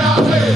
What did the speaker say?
I'll take